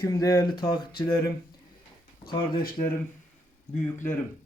aleyküm değerli takipçilerim, kardeşlerim, büyüklerim.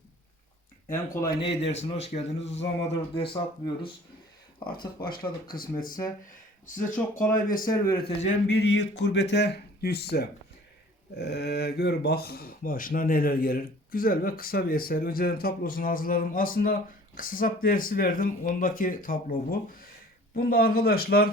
En kolay ne edersin hoş geldiniz. Uzamadır ders atlıyoruz. Artık başladık kısmetse. Size çok kolay bir eser öğreteceğim. Bir yiğit gurbete düşse. Ee, gör bak başına neler gelir. Güzel ve kısa bir eser. Önceden tablosunu hazırladım. Aslında kısa sap dersi verdim. Ondaki tablo bu. Bunda arkadaşlar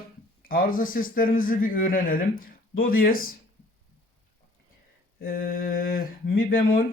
arıza seslerimizi bir öğrenelim. Do diyez, eee, mi bemol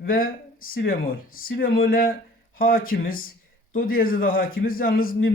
ve si bemol. Si bemole hakimiz. Do diyeze de hakimiz. Yalnız mi,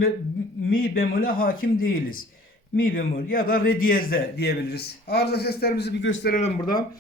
mi bemole hakim değiliz. Mi bemol ya da re diyezde diyebiliriz. Arıza seslerimizi bir gösterelim burada.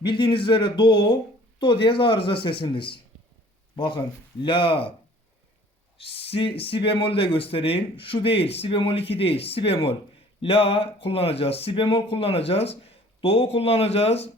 Bildiğiniz üzere do, do diyez arıza sesimiz. Bakın la, si, si bemol de göstereyim. Şu değil, si bemol 2 değil, si bemol. La kullanacağız, si bemol kullanacağız, do kullanacağız,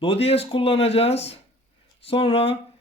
do diyez kullanacağız. Sonra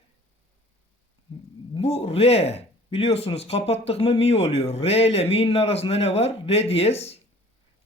bu re biliyorsunuz kapattık mı mi oluyor. Re ile mi'nin arasında ne var? Re diyez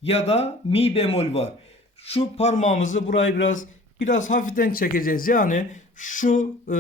ya da mi bemol var. Şu parmağımızı burayı biraz biraz hafiften çekeceğiz. Yani şu e,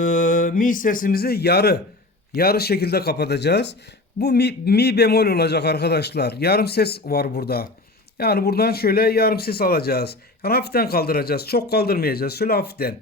mi sesimizi yarı yarı şekilde kapatacağız. Bu mi, mi bemol olacak arkadaşlar. Yarım ses var burada. Yani buradan şöyle yarım ses alacağız. Yani hafiften kaldıracağız. Çok kaldırmayacağız. Şöyle hafiften.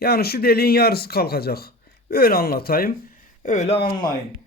Yani şu deliğin yarısı kalkacak. Öyle anlatayım. Öyle anlayın.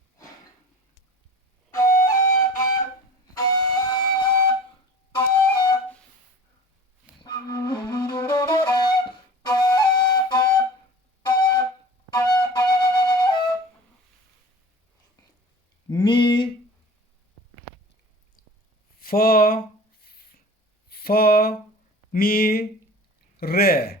Re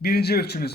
birinci ölçümüz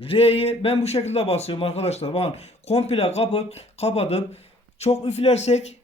Re'yi ben bu şekilde basıyorum arkadaşlar. Bakın komple kapat, kapatıp çok üflersek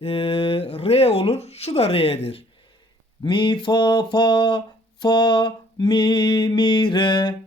eee re olur. Şu da re'dir. Mi fa fa fa mi mi re.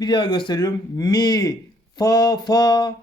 Bir daha gösteriyorum. Mi fa fa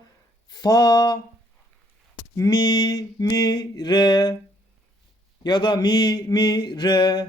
fa mi mi re ya da mi mi re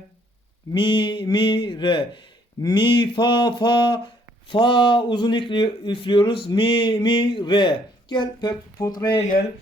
mi mi re. Mi fa fa fa uzun üflü- üflüyoruz. Mi mi re. Gel potraya gel.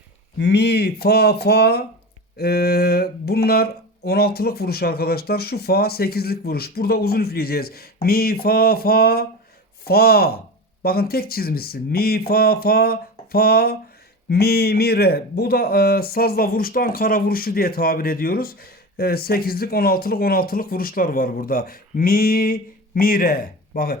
Mi fa fa Ee, bunlar 16'lık vuruş arkadaşlar. Şu fa 8'lik vuruş. Burada uzun üfleyeceğiz. Mi fa fa fa. Bakın tek çizmişsin. Mi fa fa fa mi mi re bu da e, sazla vuruştan kara vuruşu diye tabir ediyoruz e, 8'lik 16'lık 16'lık vuruşlar var burada mi mi re bakın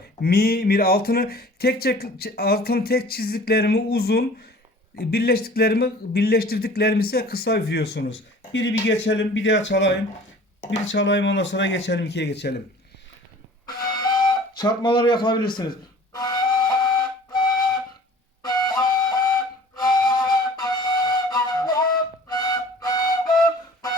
mi mi re altını tek çek altını tek çizdiklerimi uzun birleştiklerimi birleştirdiklerimi ise kısa üflüyorsunuz. Biri bir geçelim, bir daha çalayım. Biri çalayım ondan sonra geçelim, ikiye geçelim. Çarpmaları yapabilirsiniz.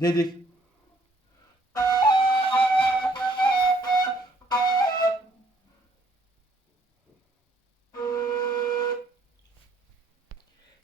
Dedik.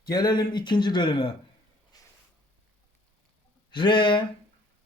Gelelim ikinci bölüme. Re,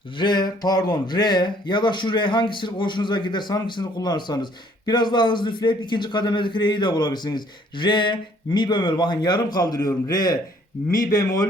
re, pardon, re ya da şu re hangisi hoşunuza giderse hangisini kullanırsanız biraz daha hızlı üfleyip ikinci kademedeki re'yi de bulabilirsiniz. Re, mi bemol, bakın yarım kaldırıyorum. Re, mi bemol,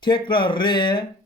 tekrar re,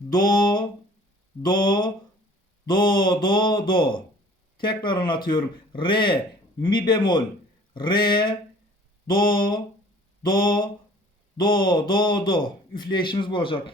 do, do, do, do, do. Tekrar anlatıyorum. Re, mi bemol, re, do, do, do, do, do. Üfleyişimiz bu olacak.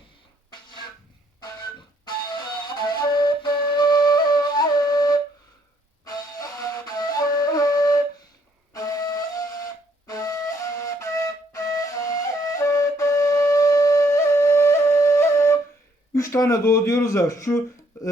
tane do diyoruz ya şu e,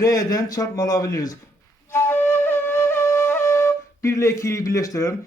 R'den çarpma alabiliriz. 1 ile 2'yi birleştirelim.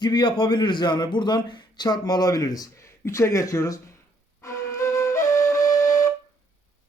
gibi yapabiliriz yani. Buradan çarpma alabiliriz. 3'e geçiyoruz.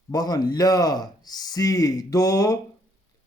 Bakın la, si, do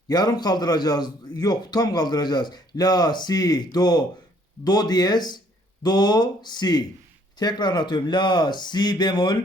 yarım kaldıracağız. Yok tam kaldıracağız. La, si, do, do diyez, do, si. Tekrar anlatıyorum. La, si bemol,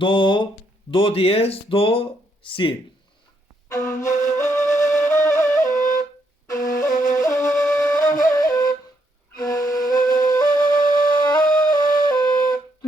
do, do diyez, do, si.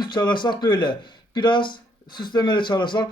Düz çalarsak böyle. Biraz süslemeli çalarsak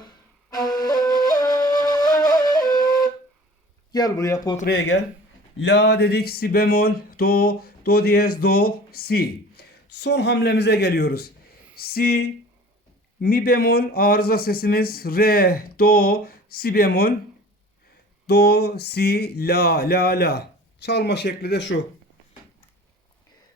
Gel buraya portreye gel. La dedik si bemol do do diyez do si. Son hamlemize geliyoruz. Si mi bemol arıza sesimiz re do si bemol do si la la la. Çalma şekli de şu.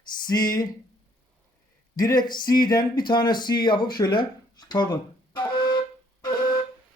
Si direkt si'den bir tane si yapıp şöyle pardon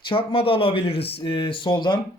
çarpma da alabiliriz e, soldan.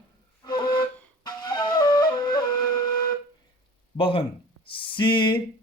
Bakın si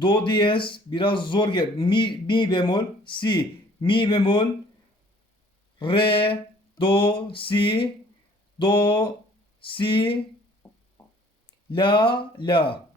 do diyez biraz zor gel. Mi, mi bemol si mi bemol re do si do si la la.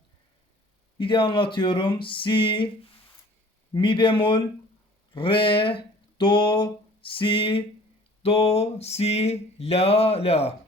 Bir de anlatıyorum. Si mi bemol re do si do si la la.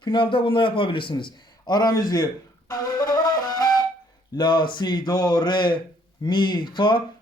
Finalde bunu yapabilirsiniz. Ara müziği. La, si, do, re, mi, fa.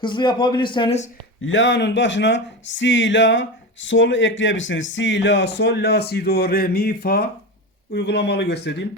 Hızlı yapabilirseniz la'nın başına si, la, sol ekleyebilirsiniz. Si, la, sol, la, si, do, re, mi, fa. Uygulamalı göstereyim.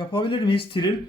Yapabilir miyiz Tiril?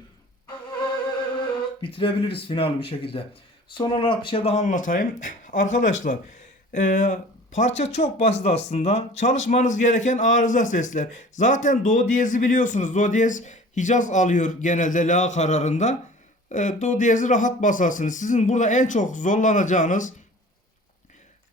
Bitirebiliriz final bir şekilde. Son olarak bir şey daha anlatayım. Arkadaşlar e, parça çok basit aslında. Çalışmanız gereken arıza sesler. Zaten do diyezi biliyorsunuz. Do diyez Hicaz alıyor genelde la kararında. E, do diyezi rahat basarsınız. Sizin burada en çok zorlanacağınız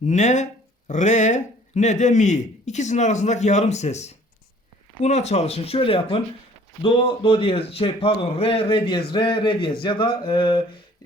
ne re ne de mi. İkisinin arasındaki yarım ses. Buna çalışın. Şöyle yapın. Do, do diyez, şey pardon, re, re diyez, re, re diyez ya da e,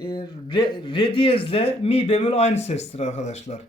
e, re, re diyezle mi bemol aynı sestir arkadaşlar.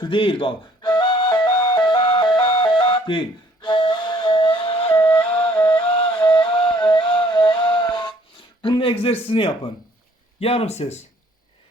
Şu değil bak. Değil. Bunun egzersizini yapın. Yarım ses.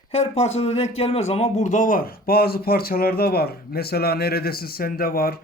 Her parçada denk gelmez ama burada var. Bazı parçalarda var. Mesela neredesin sende var.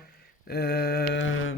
Ee,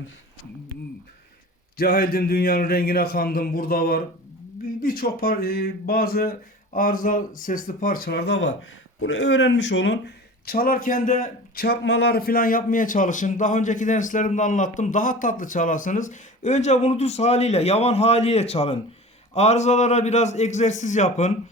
cahildim dünyanın rengine kandım burada var. Bir- Birçok e, bazı arıza sesli parçalarda var. Bunu öğrenmiş olun. Çalarken de çarpmaları falan yapmaya çalışın. Daha önceki derslerimde anlattım. Daha tatlı çalarsınız. Önce bunu düz haliyle, yavan haliyle çalın. Arızalara biraz egzersiz yapın.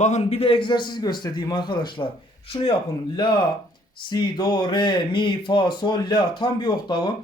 Bakın bir de egzersiz göstereyim arkadaşlar. Şunu yapın. La, si, do, re, mi, fa, sol, la. Tam bir oktavı.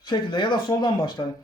Şekilde ya da soldan başlayın.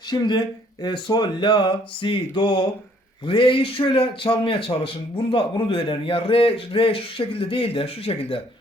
Şimdi e, sol, la, si, do, re'yi şöyle çalmaya çalışın. Bunu da bunu da öğrenin. Ya re re şu şekilde değil de şu şekilde.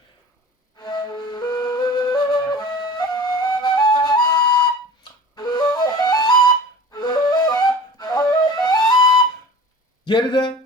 Geride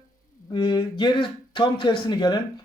e, geri tam tersini gelin.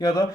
Ya da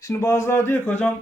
Şimdi bazıları diyor ki hocam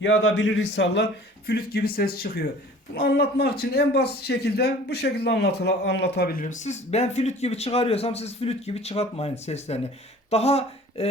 ya da bilir insanlar flüt gibi ses çıkıyor. Bunu anlatmak için en basit şekilde bu şekilde anlatıla, anlatabilirim. Siz ben flüt gibi çıkarıyorsam siz flüt gibi çıkartmayın seslerini. Daha e,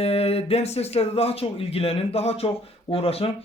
dem seslerde daha çok ilgilenin, daha çok uğraşın.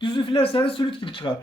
Düz üflerseniz flüt gibi çıkar.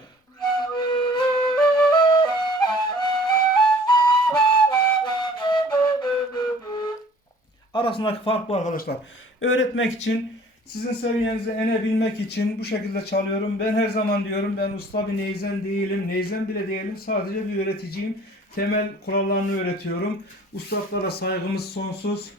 Arasındaki fark bu arkadaşlar. Öğretmek için, sizin seviyenize enebilmek için bu şekilde çalıyorum. Ben her zaman diyorum ben usta bir neyzen değilim. Neyzen bile değilim. Sadece bir öğreticiyim. Temel kurallarını öğretiyorum. Ustalara saygımız sonsuz.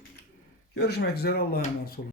Görüşmek üzere. Allah'a emanet olun.